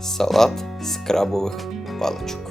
салат з крабових паличок.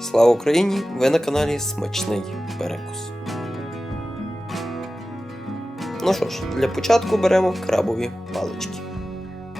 Слава Україні! Ви на каналі Смачний Перекус. Ну що ж, для початку беремо крабові палички.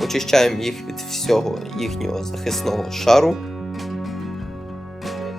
Очищаємо їх від всього їхнього захисного шару.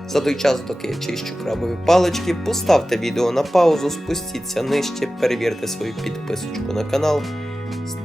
За той час, доки я чищу крабові палички, поставте відео на паузу, спустіться нижче, перевірте свою підписочку на канал,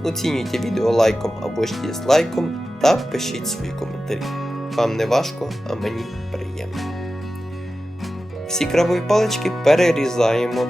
оцінюйте відео лайком або ж дізлайком та пишіть свої коментарі. Вам не важко, а мені приємно. Всі крабові палички перерізаємо.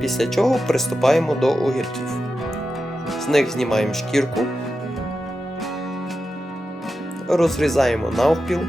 Після чого приступаємо до огірків. З них знімаємо шкірку, розрізаємо навпіл.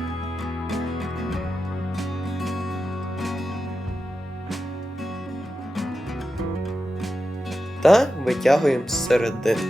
Та витягуємо серединку,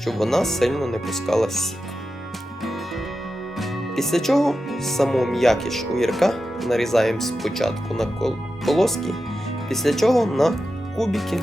щоб вона сильно не пускала сік. Після чого саму м'якіш огірка нарізаємо спочатку на полоски, після чого на кубики.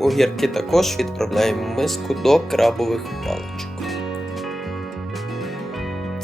Огірки також відправляємо в миску до крабових паличок.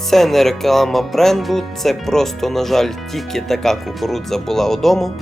Це не реклама бренду, це просто, на жаль, тільки така кукурудза була удома.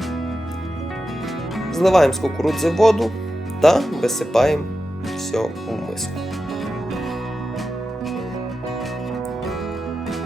Зливаємо з кукурудзи воду та висипаємо все у миску.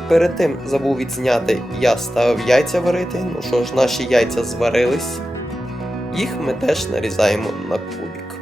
Перед тим забув відзняти, я ставив яйця варити. Ну що ж, наші яйця зварились. Їх ми теж нарізаємо на кубик.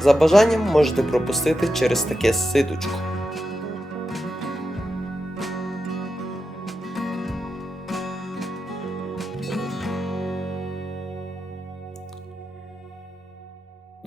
За бажанням можете пропустити через таке ситочко.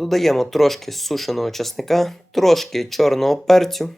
Додаємо трошки сушеного чесника, трошки чорного перцю.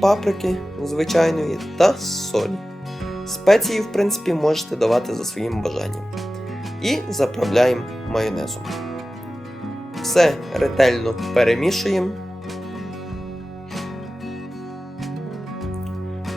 Паприки звичайної та солі. Спеції, в принципі, можете давати за своїм бажанням. І заправляємо майонезом. Все ретельно перемішуємо.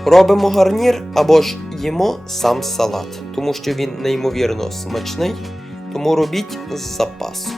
Робимо гарнір або ж їмо сам салат, тому що він неймовірно смачний, тому робіть з запасу.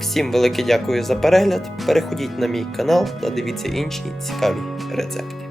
Всім велике дякую за перегляд. Переходіть на мій канал та дивіться інші цікаві рецепти.